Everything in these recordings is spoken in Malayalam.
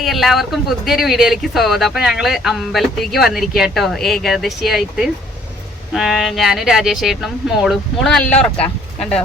ഹായ് എല്ലാവർക്കും പുതിയൊരു വീഡിയോയിലേക്ക് സ്വാഗതം. അപ്പൊ ഞങ്ങൾ അമ്പലത്തിലേക്ക് വന്നിരിക്കുക കേട്ടോ ഏകാദശിയായിട്ട്. ഞാനും രാജേഷ് ചേട്ടനും മോളും. മോൾ നല്ല ഉറക്കാ കണ്ടോ?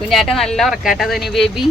കുഞ്ഞാറ്റ നല്ല ഉറക്കാട്ടോ ധനി ബേബി.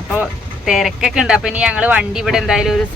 അപ്പോൾ തിരക്കൊക്കെ ഉണ്ട്. അപ്പൊ ഇനി ഞങ്ങൾ വണ്ടി ഇവിടെ എന്തായാലും ഒരു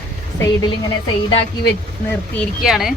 സൈഡിൽ ഇങ്ങനെ സൈഡാക്കി വെ നിർത്തിയിരിക്കുകയാണ്.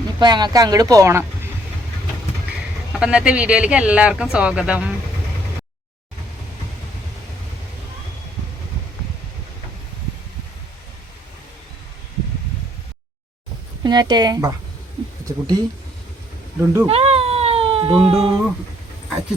ഇനിയിപ്പോ ഞങ്ങൾക്ക് അങ്ങോട്ട് പോകണം അപ്പൊ ഇന്നത്തെ വീഡിയോയിലേക്ക് എല്ലാവർക്കും സ്വാഗതം. ബാ. അച്ചക്കുട്ടി ഡുണ്ടു ഡുണ്ടു അച്ചു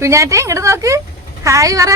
കുഞ്ഞാറ്റെ ഇങ്ങോട്ട് നോക്ക്. ഹായ് പറ.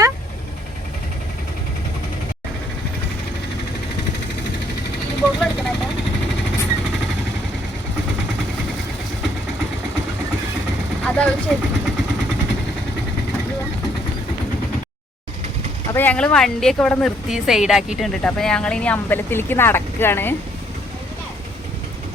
അപ്പൊ ഞങ്ങൾ വണ്ടിയൊക്കെ ഇവിടെ നിർത്തി സൈഡ് കേട്ടോ ട്ടോ. അപ്പൊ ഞങ്ങൾ ഇനി അമ്പലത്തിലേക്ക് നടക്കുകയാണ്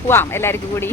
പോവാം എല്ലാവർക്കും കൂടി.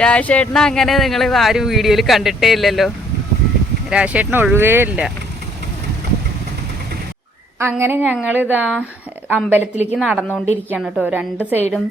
രാജേട്ടന അങ്ങനെ നിങ്ങൾ ആരും വീഡിയോയിൽ കണ്ടിട്ടേ ഇല്ലല്ലോ. രാജേട്ടൻ ഒഴിവേ ഇല്ല. അങ്ങനെ ഞങ്ങൾ ഇതാ അമ്പലത്തിലേക്ക് നടന്നുകൊണ്ടിരിക്കുകയാണ് കേട്ടോ. രണ്ട് സൈഡും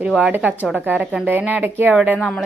ഒരുപാട് കച്ചവടക്കാരൊക്കെ ഉണ്ട്. അതിനിടയ്ക്ക് അവിടെ നമ്മൾ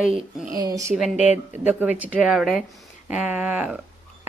ശിവന്റെ ഇതൊക്കെ വെച്ചിട്ട് അവിടെ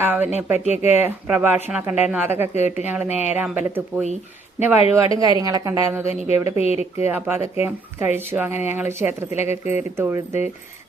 അവനെ പറ്റിയൊക്കെ പ്രഭാഷണമൊക്കെ ഉണ്ടായിരുന്നു. അതൊക്കെ കേട്ട് ഞങ്ങൾ നേരെ അമ്പലത്തിൽ പോയി പിന്നെ വഴിപാടും കാര്യങ്ങളൊക്കെ ഉണ്ടായിരുന്നു ഇനി ഇവിടെ പേരിക്ക്? അപ്പോൾ അതൊക്കെ കഴിച്ചു. അങ്ങനെ ഞങ്ങൾ ക്ഷേത്രത്തിലൊക്കെ കയറി തൊഴുത്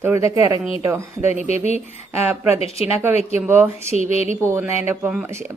തൊഴുതൊക്കെ ഇറങ്ങിയിട്ടോ ധോനി ബേബി ആ, പ്രദക്ഷിണൊക്കെ വെക്കുമ്പോൾ ശിവേലി പോകുന്നതിന്റെ ഒപ്പം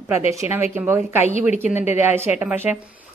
പ്രദക്ഷിണം വെക്കുമ്പോൾ കൈ പിടിക്കുന്നുണ്ട് രാജശേട്ടൻ പക്ഷെ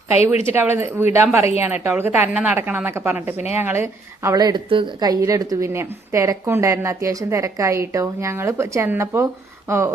കൈ പിടിച്ചിട്ട് അവളെ വിടാൻ പറയുകയാണ് കേട്ടോ. അവൾക്ക് തന്നെ നടക്കണം എന്നൊക്കെ പറഞ്ഞിട്ട്. പിന്നെ ഞങ്ങൾ അവളെ എടുത്ത് കയ്യിലെടുത്തു. പിന്നെ തിരക്കുണ്ടായിരുന്നു. അത്യാവശ്യം തിരക്കായിട്ടോ ഞങ്ങൾ ചെന്നപ്പോൾ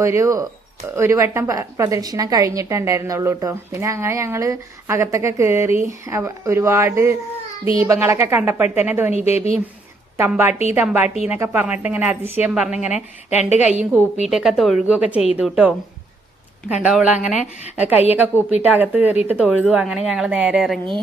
ഒരു ഒരു വട്ടം പ്രദക്ഷിണം കഴിഞ്ഞിട്ടുണ്ടായിരുന്നുള്ളൂ കേട്ടോ പിന്നെ അങ്ങനെ ഞങ്ങൾ അകത്തൊക്കെ കയറി ഒരുപാട് ദീപങ്ങളൊക്കെ കണ്ടപ്പോഴത്തന്നെ ധോനി ബേബി തമ്പാട്ടി തമ്പാട്ടി എന്നൊക്കെ പറഞ്ഞിട്ട് ഇങ്ങനെ അതിശയം പറഞ്ഞിങ്ങനെ രണ്ട് കൈയും കൂപ്പിയിട്ടൊക്കെ തൊഴുകുകയൊക്കെ ചെയ്തു കേട്ടോ കണ്ടവൾ അങ്ങനെ കൈയൊക്കെ കൂപ്പിയിട്ട് അകത്ത് കയറിയിട്ട് തൊഴുതു. അങ്ങനെ ഞങ്ങൾ നേരെ ഇറങ്ങി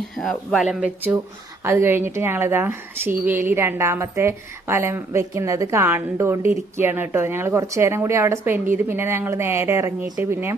വലം വെച്ചു. അത് കഴിഞ്ഞിട്ട് ഞങ്ങളിതാ ശിവേലി രണ്ടാമത്തെ വലം വെക്കുന്നത് കണ്ടുകൊണ്ടിരിക്കുകയാണ് കേട്ടോ. ഞങ്ങൾ കുറച്ച് നേരം കൂടി അവിടെ സ്പെൻഡ് ചെയ്ത് പിന്നെ ഞങ്ങൾ നേരെ ഇറങ്ങിയിട്ട് പിന്നെ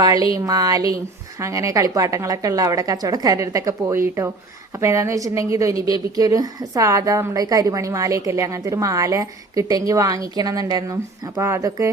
വളയും മാലയും അങ്ങനെ കളിപ്പാട്ടങ്ങളൊക്കെ ഉള്ള അവിടെ കച്ചവടക്കാരുടെ അടുത്തൊക്കെ പോയിട്ടോ. അപ്പൊ എന്താന്ന് വെച്ചിട്ടുണ്ടെങ്കിൽ ധോനി ബേബിക്ക് ഒരു സാധാ നമ്മുടെ കരിമണി മാലയൊക്കെ അല്ലേ അങ്ങനത്തെ ഒരു മാല കിട്ടുമെങ്കിൽ വാങ്ങിക്കണം എന്നുണ്ടായിരുന്നു. അപ്പൊ അതൊക്കെ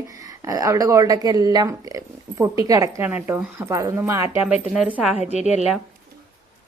അവിടെ ഗോൾഡൊക്കെ എല്ലാം പൊട്ടിക്കിടക്കാണ് കേട്ടോ. അപ്പൊ അതൊന്നും മാറ്റാൻ പറ്റുന്ന ഒരു സാഹചര്യമല്ല.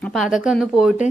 അപ്പൊ അതൊക്കെ ഒന്ന് പോയിട്ട്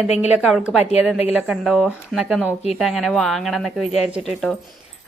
എന്തെങ്കിലുമൊക്കെ അവൾക്ക് പറ്റിയത് എന്തെങ്കിലുമൊക്കെ ഉണ്ടോ എന്നൊക്കെ നോക്കിയിട്ട് അങ്ങനെ വാങ്ങണം എന്നൊക്കെ വിചാരിച്ചിട്ട് കേട്ടോ.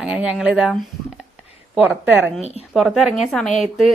അങ്ങനെ ഞങ്ങളിതാ പുറത്തിറങ്ങി. പുറത്തിറങ്ങിയ സമയത്ത്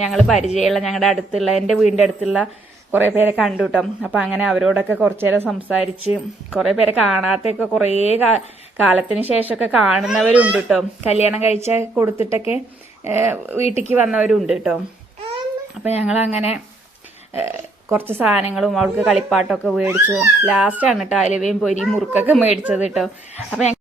ഞങ്ങൾ പരിചയമുള്ള ഞങ്ങളുടെ അടുത്തുള്ള എന്റെ വീടിന്റെ അടുത്തുള്ള കുറേ പേരെ കണ്ടു കേട്ടോ അപ്പം അങ്ങനെ അവരോടൊക്കെ കുറച്ചു നേരം സംസാരിച്ച് കുറേ പേരെ കാണാത്തൊക്കെ കുറേ കാലത്തിന് ശേഷമൊക്കെ കാണുന്നവരുണ്ട് കേട്ടോ കല്യാണം കഴിച്ച കൊടുത്തിട്ടൊക്കെ വീട്ടിലേക്ക് വന്നവരുണ്ട് കേട്ടോ അപ്പം ഞങ്ങളങ്ങനെ കുറച്ച് സാധനങ്ങളും അവൾക്ക് കളിപ്പാട്ടമൊക്കെ മേടിച്ചു. ലാസ്റ്റാണ് കേട്ടോ അലുവയും പൊരിയും മുറുക്കൊക്കെ മേടിച്ചത് കേട്ടോ അപ്പം ഞങ്ങൾ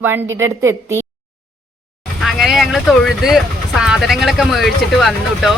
വണ്ടിയുടെ അടുത്ത് എത്തി തൊഴുത് സാധനങ്ങളൊക്കെ മേടിച്ചിട്ട് വന്നു കേട്ടോ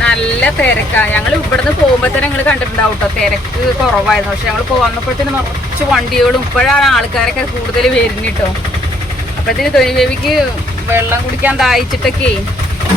നല്ല തിരക്കാ. ഞങ്ങൾ ഇവിടുന്ന് പോകുമ്പോ തന്നെ ഞങ്ങൾ കണ്ടിട്ടുണ്ടാവും കേട്ടോ തിരക്ക് കുറവായിരുന്നു. പക്ഷെ ഞങ്ങൾ പോകുന്നപ്പോഴത്തേന് കുറച്ച് വണ്ടികളും ഇപ്പോഴാണ് ആൾക്കാരൊക്കെ കൂടുതൽ വരുന്നിട്ടോ അപ്പഴത്തേന് തൊഴിൽ ബേബിക്ക് വെള്ളം കുടിക്കാൻ ദാഹിച്ചിട്ടൊക്കെ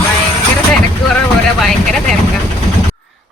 ഭയങ്കര തിരക്ക് കുറവ്. ഭയങ്കര തിരക്കാ.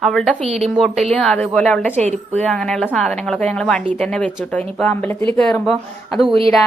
അവളുടെ ഫീഡിംഗ് ബോട്ടിൽ അതുപോലെ അവളുടെ ചെരുപ്പ് അങ്ങനെയുള്ള സാധനങ്ങളൊക്കെ ഞങ്ങൾ വണ്ടിയിൽ തന്നെ വെച്ചിട്ടോ. ഇനിയിപ്പോൾ അമ്പലത്തിൽ കയറുമ്പോൾ അത് ഊരിയിടാ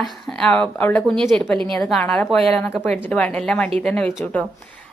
അവളുടെ കുഞ്ഞ് ചെരുപ്പല്ലേ ഇനി അത് കാണാതെ പോയാലോ എന്നൊക്കെ പേടിച്ചിട്ട് എല്ലാം വണ്ടിയിൽ തന്നെ വെച്ചു കേട്ടോ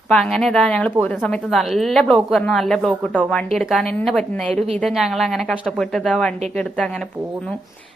അപ്പം അങ്ങനെ ഇതാ ഞങ്ങൾ പോരുന്ന സമയത്ത് നല്ല ബ്ലോക്ക് പറഞ്ഞാൽ നല്ല ബ്ലോക്ക് കിട്ടോ വണ്ടി എടുക്കാൻ തന്നെ പറ്റുന്ന ഒരു വിധം ഞങ്ങൾ അങ്ങനെ കഷ്ടപ്പെട്ട് ഇതാ വണ്ടിയൊക്കെ എടുത്ത് അങ്ങനെ പോന്നു.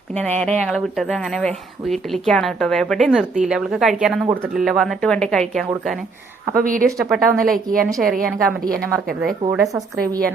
പിന്നെ നേരെ ഞങ്ങൾ വിട്ടത് അങ്ങനെ വീട്ടിലേക്കാണ് കേട്ടോ. എവിടെയും നിർത്തിയില്ല. അവൾക്ക് കഴിക്കാനൊന്നും കൊടുത്തിട്ടില്ല. വന്നിട്ട് വേണ്ടേ കഴിക്കാൻ കൊടുക്കാൻ അപ്പോൾ വീഡിയോ ഇഷ്ടപ്പെട്ടാൽ ഒന്ന് ലൈക്ക് ചെയ്യാനും ഷെയർ ചെയ്യാനും കമന്റ് ചെയ്യാനും മറക്കരുത്. കൂടെ സബ്സ്ക്രൈബ് ചെയ്യാനും